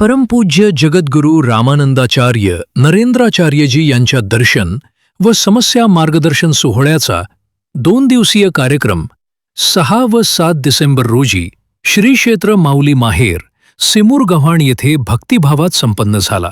परमपूज्य जगद्गुरू रामानंदाचार्य नरेंद्राचार्यजी यांच्या दर्शन व समस्या मार्गदर्शन सोहळ्याचा दोन दिवसीय कार्यक्रम सहा व सात डिसेंबर रोजी श्री क्षेत्र माऊली माहेर सिमूर गव्हाण येथे भक्तिभावात संपन्न झाला.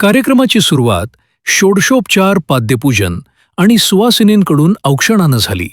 कार्यक्रमाची सुरुवात षोडशोपचार पाद्यपूजन आणि सुवासिनींकडून औक्षणानं झाली.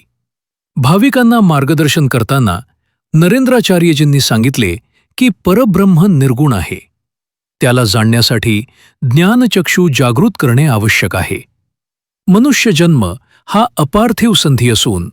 भाविकांना मार्गदर्शन करताना नरेंद्राचार्यजींनी सांगितले की परब्रह्म निर्गुण आहे. त्याला जाणण्यासाठी ज्ञानचक्षू जागृत करणे आवश्यक आहे. मनुष्य जन्म हा अपार्थिव संधी असून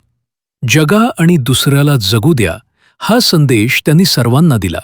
जगा आणि दुसऱ्याला जगू द्या हा संदेश त्यांनी सर्वांना दिला.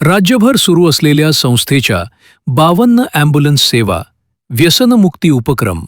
राज्यभर सुरू असलेल्या संस्थेच्या बावन्न ॲम्ब्युलन्स सेवा व्यसनमुक्ती उपक्रम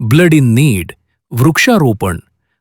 ब्लड इन नीड वृक्षारोपण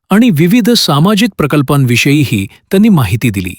आणि विविध सामाजिक प्रकल्पांविषयीही त्यांनी माहिती दिली.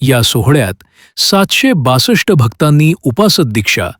या सोहळ्यात सातशे बासष्ट भक्तांनी उपासद दीक्षा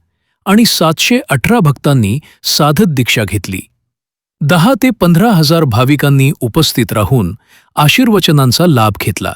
आणि सातशे अठरा भक्तांनी साधत दीक्षा घेतली. दहा ते पंधरा हजार भाविकांनी उपस्थित राहून आशीर्वचनांचा लाभ घेतला.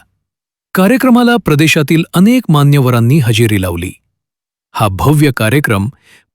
कार्यक्रमाला प्रदेशातील अनेक मान्यवरांनी हजेरी लावली. हा भव्य कार्यक्रम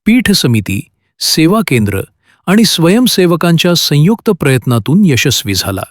पीठ समिती सेवा केंद्र आणि स्वयंसेवकांच्या संयुक्त प्रयत्नातून यशस्वी झाला.